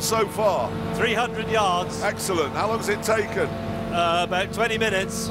so far? 300 yards, Excellent. How long's it taken? uh, about 20 minutes.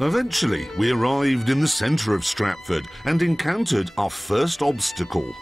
Eventually, we arrived in the centre of Stratford and encountered our first obstacle.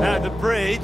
Now, the bridge,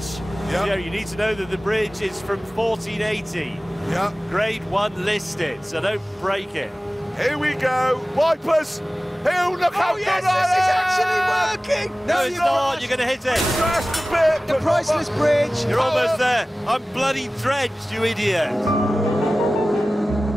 Yeah. you, know, you need to know that the bridge is from 1480. Yeah. Grade 1 listed, so don't break it. Here we go. Wipers. Here, look how Oh, yes, good I this is am. actually working! No, it's not. You're going to hit it. Crashed a bit. The priceless bridge! You're almost there. I'm bloody drenched, you idiot.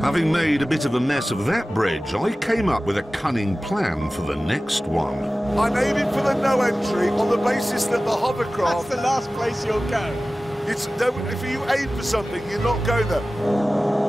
Having made a bit of a mess of that bridge, I came up with a cunning plan for the next one. I'm aiming for the no entry on the basis that the hovercraft... That's the last place you'll go. It's, if you aim for something, you're not going there.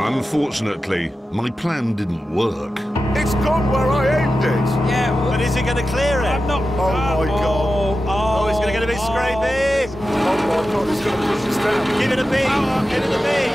Unfortunately, my plan didn't work. It's gone where I aimed it. Yeah, well, But is it going to clear it? I'm not. Oh, my God. Oh, oh, Oh, it's going to get a bit oh. scrapey. Oh my God, it's going to push us down. Give it a beat. Give it a beat.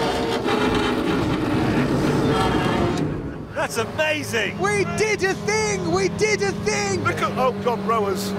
That's amazing. We did a thing! We did a thing! Look at, oh God, rowers.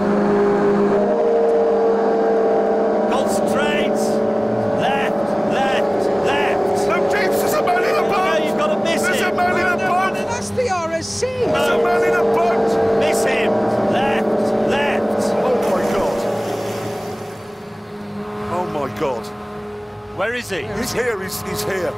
Concentrate. Left, left, left. No, James, there's a man in a No, boat. you've got to miss There's a him. man in a No, no, boat. that's the RSC! There's a man in a boat. Miss him. Left, left. Oh my God. Oh my God. Where is he? He's here, he's, he's here.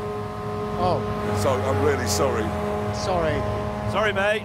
Oh, So I'm really sorry. sorry. Sorry, mate.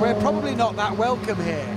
We're probably not that welcome here.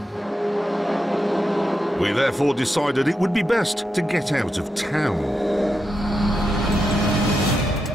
We therefore decided it would be best to get out of town.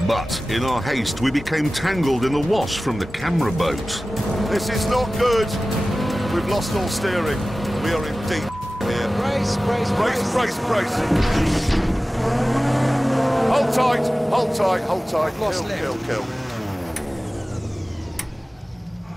But in our haste, we became tangled in the wash from the camera boat. This is not good. We've lost all steering. We are in deep here. Brace, brace, Brace, brace, brace. Hold tight, hold tight, hold tight. Lost Kill, lift. kill, kill.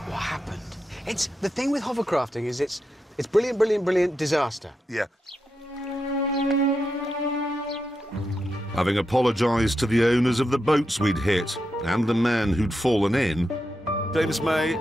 What happened? It's the thing with hovercrafting is it's it's brilliant, brilliant, brilliant disaster. Yeah. Having apologised to the owners of the boats we'd hit and the man who'd fallen in, James May,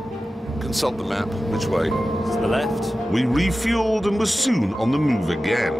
consult the map. Which way? To the left. we refueled and were soon on the move again.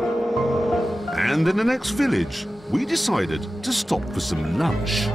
And in the next village, we decided to stop for some lunch.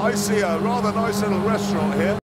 I see a rather nice little restaurant here.